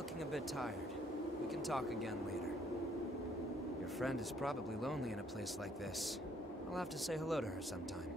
looking a bit tired. We can talk again later. Your friend is probably lonely in a place like this. I'll have to say hello to her sometime.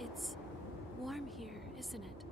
It's warm here, isn't it?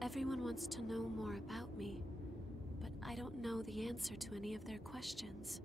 Everyone wants to know more about me, but I don't know the answer to any of their questions.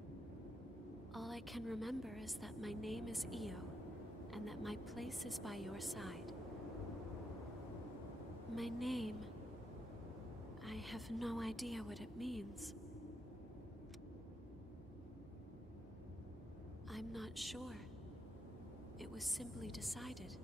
All I can remember is that my name is Io, and that my place is by your side. My name. I have no idea what it means. I'm not sure. It was simply decided.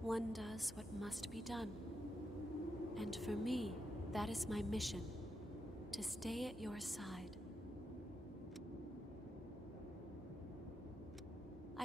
One does what must be done. And for me, that is my mission to stay at your side.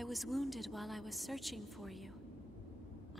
I was wounded while I was searching for you.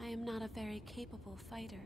I am not a very capable fighter.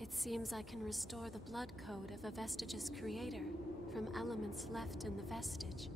It seems I can restore the blood code of a vestige's creator from elements left in the vestige.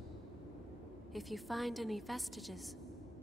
If you find any vestiges,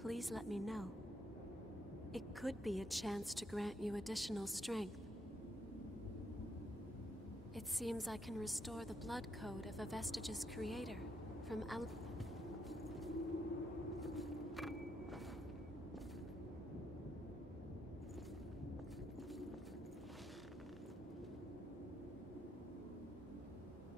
please let me know. It could be a chance to grant you additional strength. It seems I can restore the blood code of a vestige's creator from ele-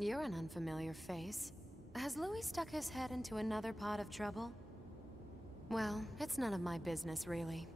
You're an unfamiliar face. Has Louis stuck his head into another pot of trouble? Well, it's none of my business, really.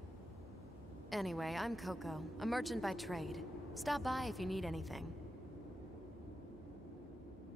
Anyway, I'm Coco, a merchant by trade. Stop by if you need anything.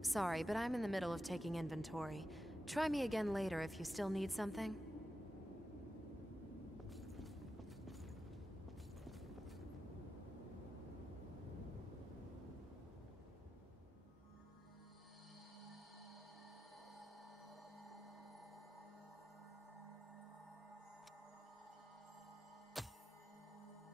Sorry, but I'm in the middle of taking inventory. Try me again later if you still need something.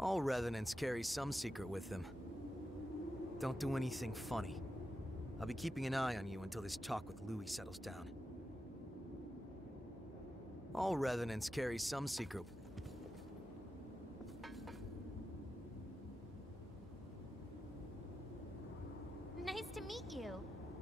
All Revenants carry some secret with them. Don't do anything funny. I'll be keeping an eye on you until this talk with Louis settles down. All Revenants carry some secret. Nice to meet you.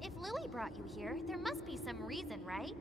If Louis brought you here, there must be some reason, right?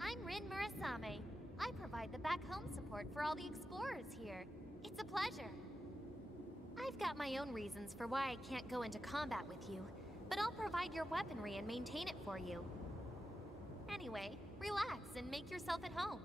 I'm Rin Murasame. I provide the back home support for all the explorers here. Pleasure. I've got my own reasons for why I can't go into combat with you, but I'll provide your weaponry and maintain it for you. Anyway, relax and make yourself at home.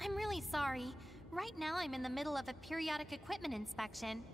I'm really sorry. Right now I'm in the middle of a periodic equipment inspection.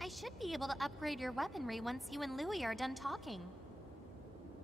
I should be able to upgrade your weaponry once you and Louis are done talking.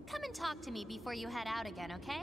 Come and talk to me before you head out again, okay?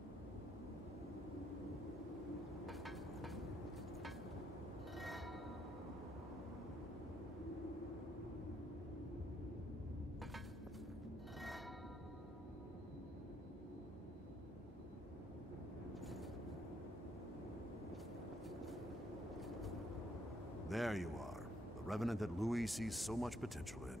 There you are, the Revenant that Louis sees so much potential in.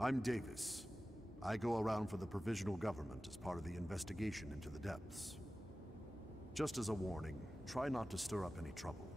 I'm Davis. I go around for the Provisional Government as part of the investigation into the depths. Just as a warning, try not to stir up any trouble.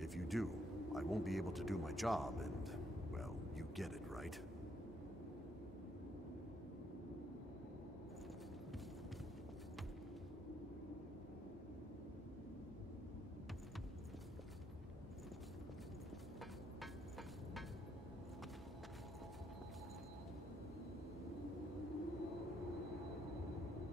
If you do, I won't be able to do my job and, well, you get it, right?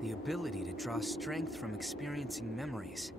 The ability to draw strength from experiencing memories,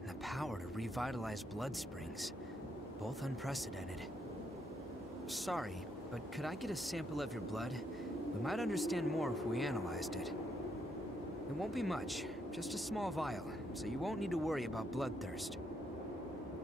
and the power to revitalize blood springs. both unprecedented. Sorry, but could I get a sample of your blood? We might understand more if we analyzed it. It won't be much, just a small vial, so you won't need to worry about bloodthirst.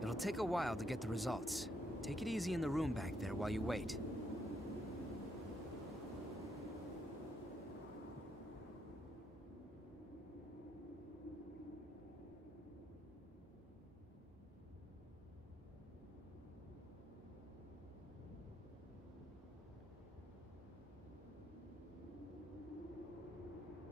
It'll take a while to get the results. Take it easy in the room back there while you wait.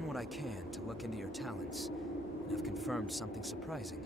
Done what I can to look into your talents, and have confirmed something surprising.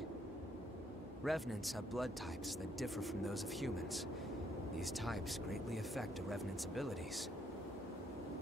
Revenants have blood types that differ from those of humans. These types greatly affect a Revenant's abilities.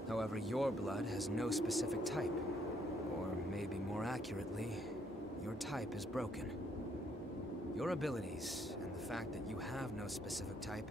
However, your blood has no specific type. Or maybe more accurately, your type is broken. Your abilities, and the fact that you have no specific type,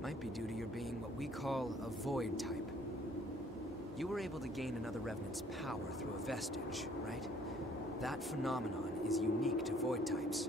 might be due to your being what we call a void type. You were able to gain another Revenant's power through a vestige, right? That phenomenon is unique to void types.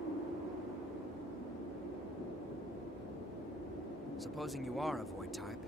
Supposing you are a void type,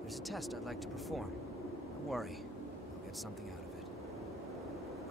there's a test I'd like to perform. Don't worry, I'll get something out of it.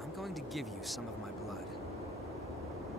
I'm going to give you some of my blood.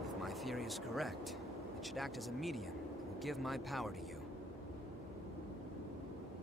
If my theory is correct, it should act as a medium that will give my power to you.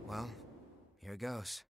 Well, here goes.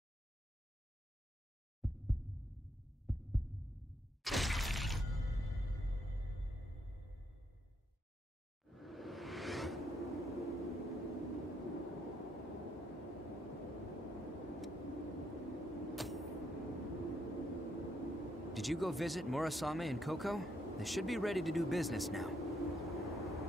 Did you go visit Murasame and Coco? They should be ready to do business now.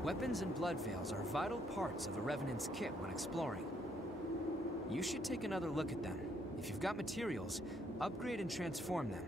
Weapons and blood veils are vital parts of a Revenant's kit when exploring. You should take another look at them. If you've got materials, upgrade and transform them.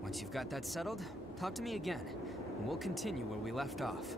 Once you've got that settled, talk to me again, and we'll continue where we left off.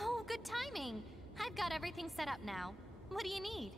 Oh, good timing. I've got everything set up now. What do you need?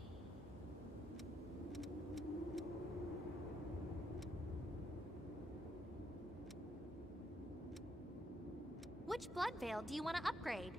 Which blood veil do you want to upgrade?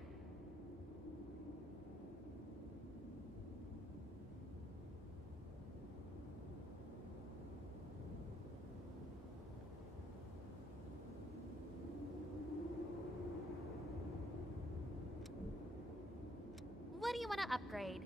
What do you want to upgrade?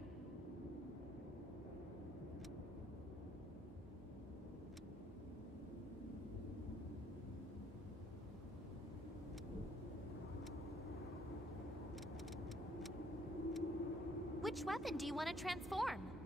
Weapon do you want to transform?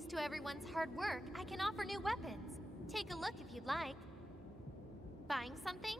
Thanks to everyone's hard work, I can offer new weapons. Take a look if you'd like. Buying something?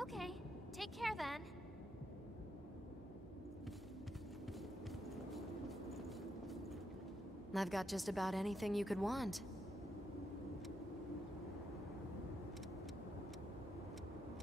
Okay, take care then. I've got just about anything you could want.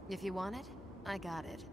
If you want it, I got it.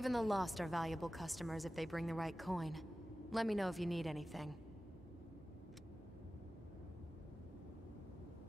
Even the Lost are valuable customers if they bring the right coin. Let me know if you need anything.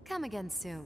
Come again soon.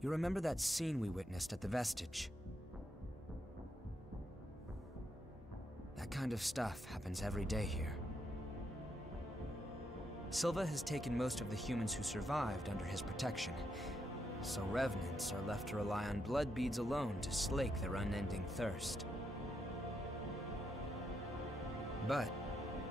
You remember that scene we witnessed at the Vestige? That kind of stuff happens every day here. Silva has taken most of the humans who survived under his protection, so revenants are left to rely on blood beads alone to slake their unending thirst. But,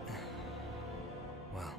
well,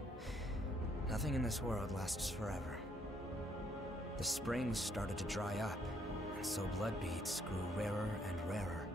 nothing in this world lasts forever. The springs started to dry up, and so blood beads grew rarer and rarer.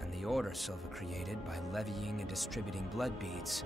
And the order Silva created by levying and distributing blood beads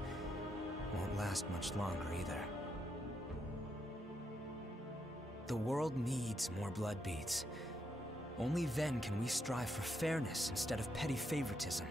won't last much longer either. The world needs more blood beads. Only then can we strive for fairness instead of petty favoritism.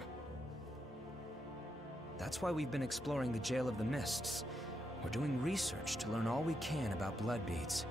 That's why we've been exploring the Jail of the Mists. We're doing research to learn all we can about blood beads.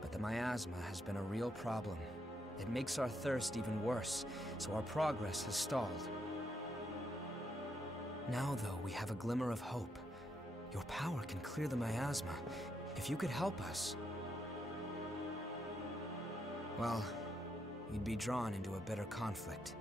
But the miasma has been a real problem. It makes our thirst even worse, so our progress has stalled. Now, though, we have a glimmer of hope. Your power can clear the miasma. If you could help us... Well, you'd be drawn into a bitter conflict.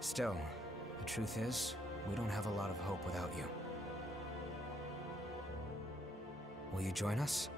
Still, the truth is, we don't have a lot of hope without you. Will you join us?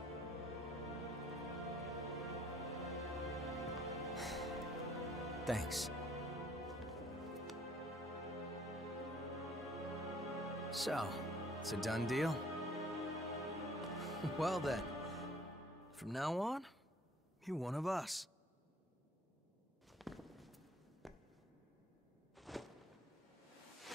Thanks. So, it's a done deal? well then, from now on, you're one of us.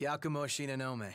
Yakumo Shinonome.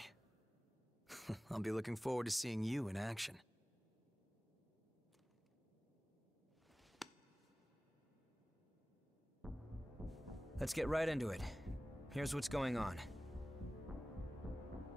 I'll be looking forward to seeing you in action. Let's get right into it. Here's what's going on.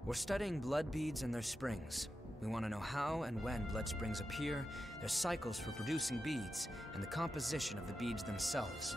We're studying blood beads and their springs. We want to know how and when blood springs appear, their cycles for producing beads, and the composition of the beads themselves.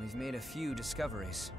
We've made a few discoveries.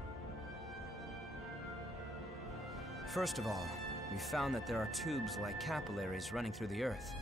First of all, we found that there are tubes like capillaries running through the earth.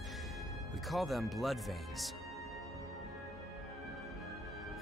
We call them blood veins.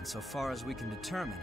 And so far as we can determine,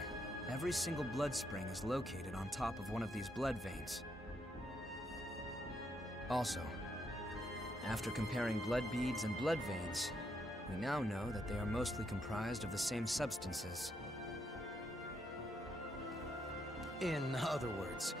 every single blood spring is located on top of one of these blood veins. Also, after comparing blood beads and blood veins, we now know that they are mostly comprised of the same substances. In other words,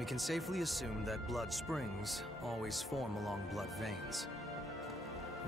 we can safely assume that blood springs always form along blood veins.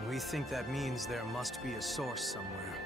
We think that means there must be a source somewhere,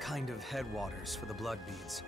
kind of headwaters for the blood beads.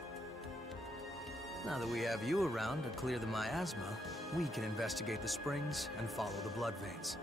Now that we have you around to clear the miasma, we can investigate the springs and follow the blood veins.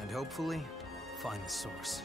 And hopefully, find the source.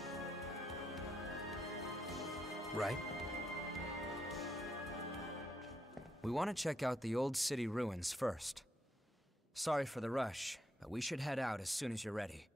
Right? We want to check out the old city ruins first. Sorry for the rush, but we should head out as soon as you're ready.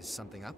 Is something up?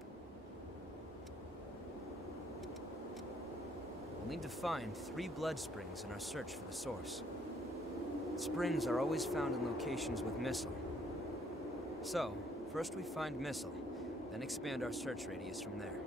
We'll need to find three blood springs in our search for the source. Springs are always found in locations with mistle. So, first we find mistle, then expand our search radius from there.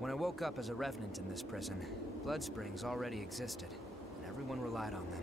When I woke up as a revenant in this prison, blood springs already existed, and everyone relied on them.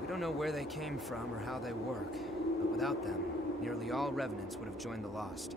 We don't know where they came from or how they work, but without them, nearly all revenants would have joined the Lost.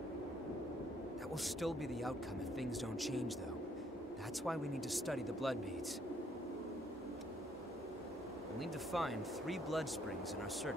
That will still be the outcome if things don't change, though. That's why we need to study the blood beads. We'll need to find three blood springs in our search.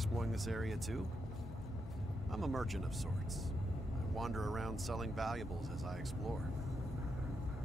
Exploring this area too? I'm a merchant of sorts. I wander around selling valuables as I explore.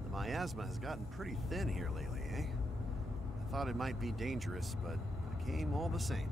The miasma has gotten pretty thin here lately, eh? I thought it might be dangerous, but I came all the same.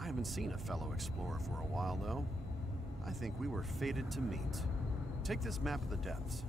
I haven't seen a fellow explorer for a while, though. I think we were fated to meet. Take this map of the depths.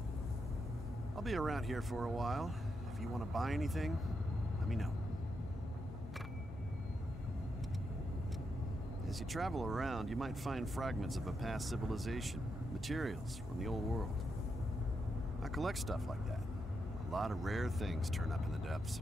I'll be around here for a while. If you want to buy anything, let me know. As you travel around, you might find fragments of a past civilization, materials from the old world. I collect stuff like that. A lot of rare things turn up in the depths.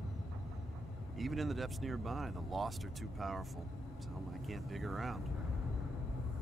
Even in the depths nearby, the lost are too powerful, so I can't dig around.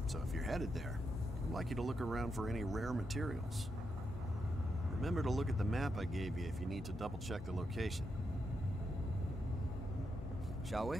So if you're headed there, I'd like you to look around for any rare materials. Remember to look at the map I gave you if you need to double check the location. Shall we?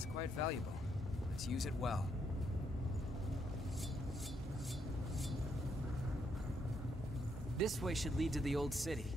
That's quite valuable. Let's use it well. This way should lead to the old city.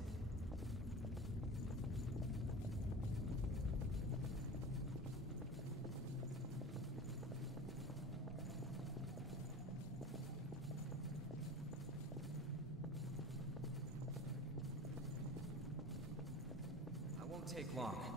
won't take long.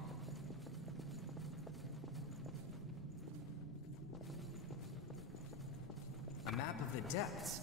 A map of the depths.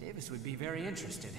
Davis would be very interested.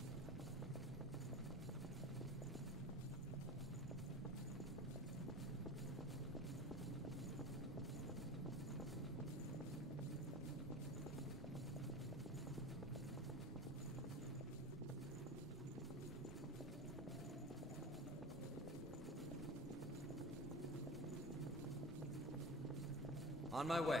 On my way.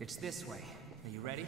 It's this way. Are you ready?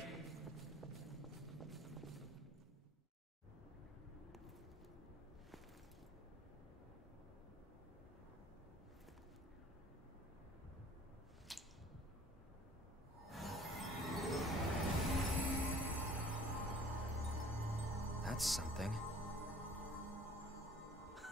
That's something.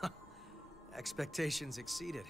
Expectations exceeded.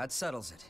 That settles it.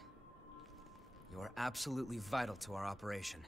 You're absolutely vital to our operation.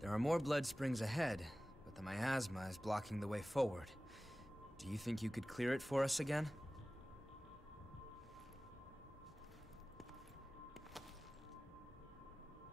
There are more blood springs ahead, but the miasma is blocking the way forward. Do you think you could clear it for us again?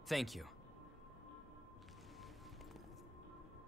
Thank you.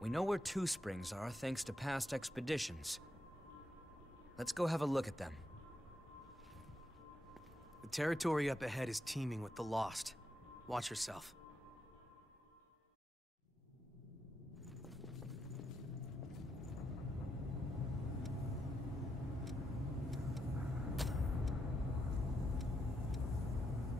We know where two springs are thanks to past expeditions. Let's go have a look at them. The territory up ahead is teeming with the Lost. Watch yourself.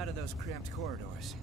Out of those cramped corridors.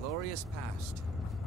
Glorious past,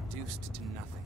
reduced to nothing.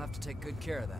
I'll have to take good care of that.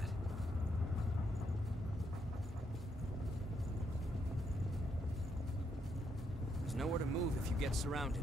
There's nowhere to move if you get surrounded.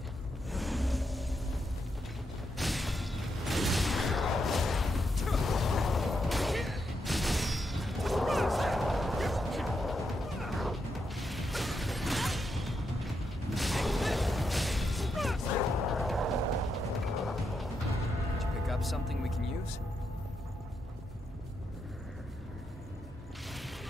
Something we can use?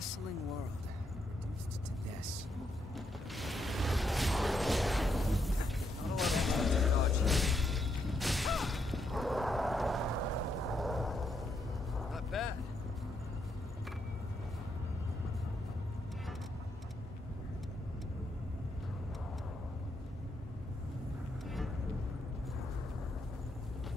Bustling world reduced to this. Not a lot of time to dodge here. Not bad.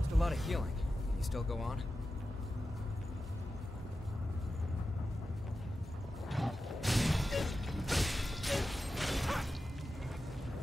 Just a lot of healing. Can you still go on?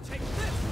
Take this!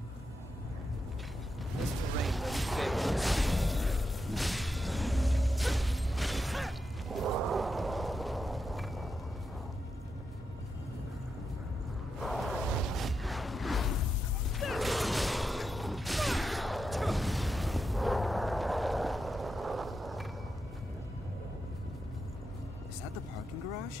that the parking garage?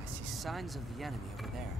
I see signs of the enemy over there.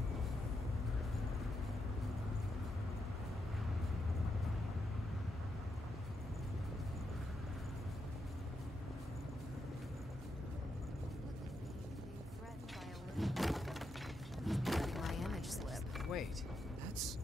My image slip. Wait, that's...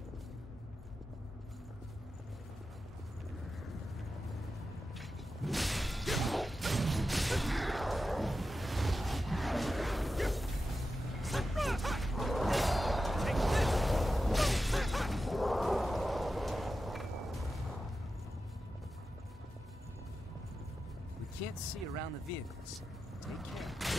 We can't see around the vehicles. Take care.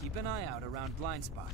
Keep an eye out around blind spots.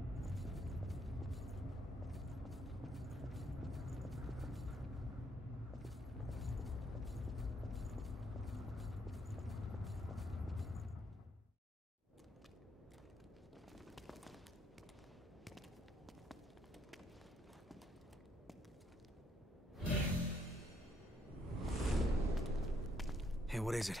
What is it?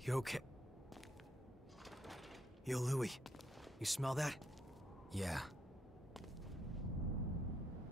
You okay? Yo, Louis. You smell that? Yeah.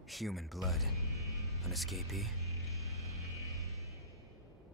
Human blood. An escapee?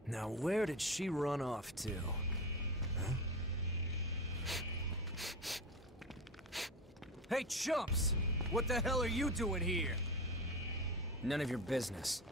Now, where did she run off to? Huh? Hey, chumps! What the hell are you doing here? None of your business.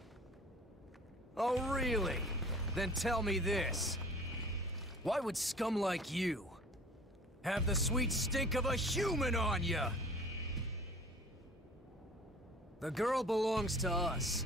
Oh, really? Then tell me this. Why would scum like you have the sweet stink of a human on you? The girl belongs to us.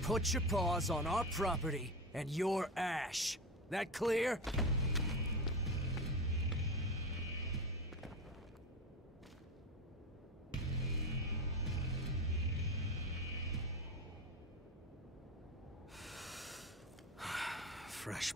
Put your paws on our property and your ash. That clear?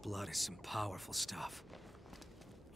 Blood is some powerful stuff.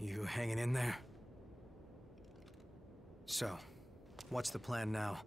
You hanging in there? So, what's the plan now?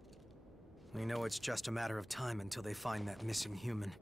We know it's just a matter of time until they find that missing human.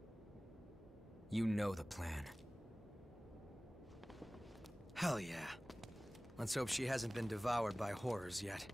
You know the plan. Hell yeah. Let's hope she hasn't been devoured by horrors yet.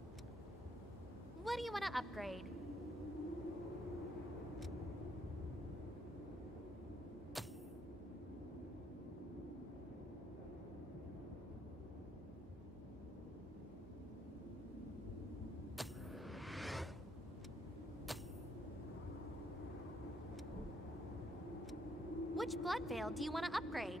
Which blood veil do you want to upgrade?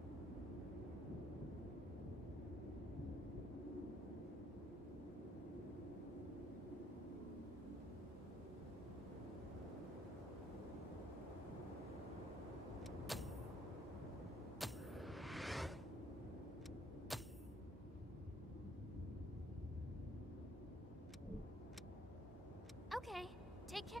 Okay, take care.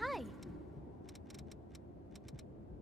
Hi.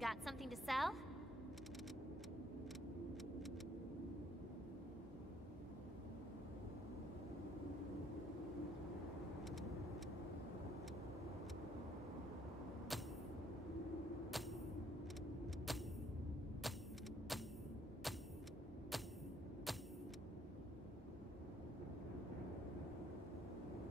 Got something to sell?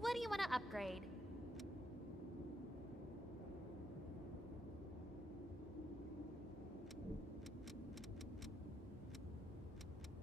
What do you want to upgrade?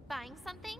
Buying something?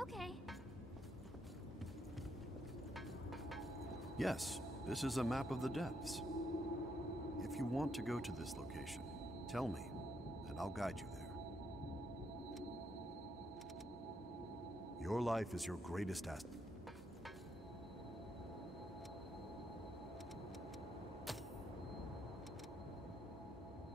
Okay. Yes, this is a map of the depths. If you want to go to this location, tell me, and I'll guide you there. Your life is your greatest asset.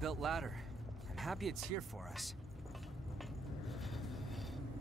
Government-built ladder. I'm happy it's here for us.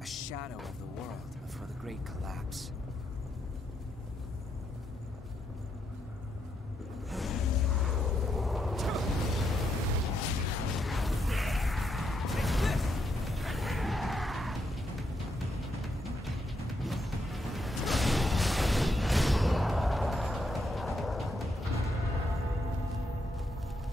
A shadow of the world before the great collapse.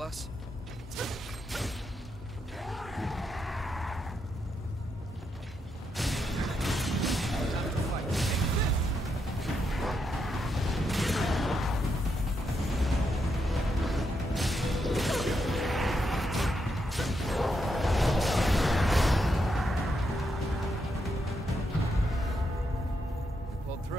That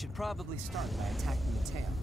should probably start by attacking the tail.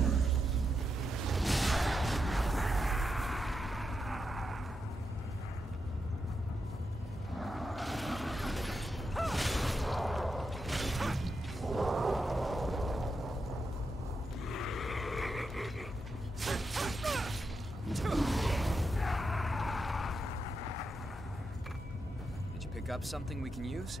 Up something we can use?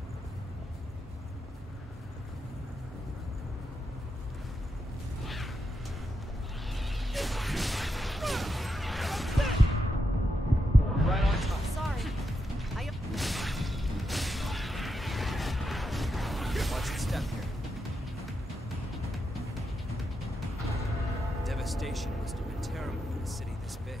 Must have been terrible in a city this big.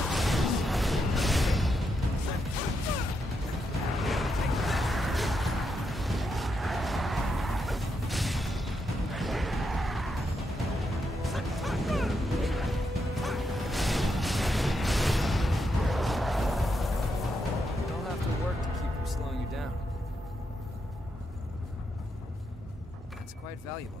Quite valuable.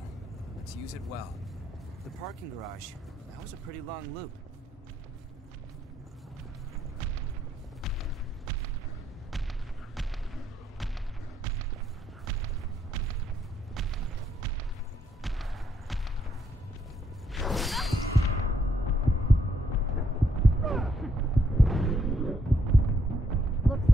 Let's use it well. The parking garage. That was a pretty long loop.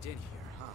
Packed in here, huh?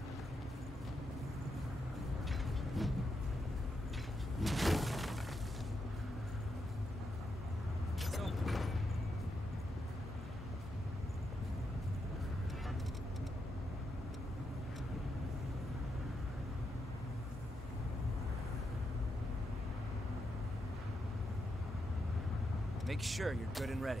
Make sure you're good and ready.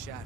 Shattered.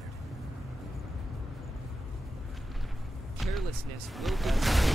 Carelessness will be...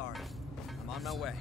Sorry. I'm on my way.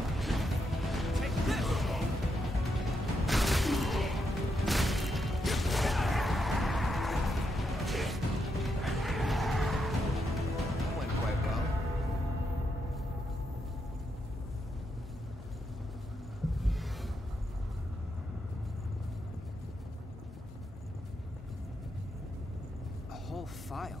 Whole file.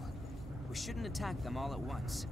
We shouldn't attack them all at once.